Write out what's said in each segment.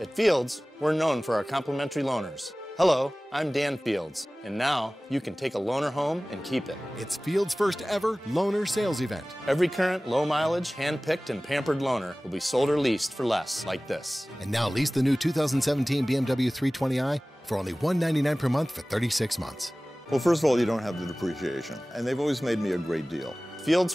At Fields, we're known for our complimentary loaners. Hello, I'm Dan Fields, and now you can take a loaner home and keep it. It's Fields' first ever loaner sales event. Every current low mileage, hand picked, and pampered loaner will be sold or leased for less, like this. And now lease the new 2017 BMW 320i for only $199 per month for 36 months. Well, first of all, you don't have the depreciation, and they've always made me a great deal. Fields'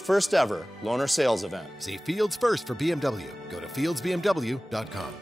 first ever loaner sales event. See Fields first for BMW. Go to fieldsbmw.com.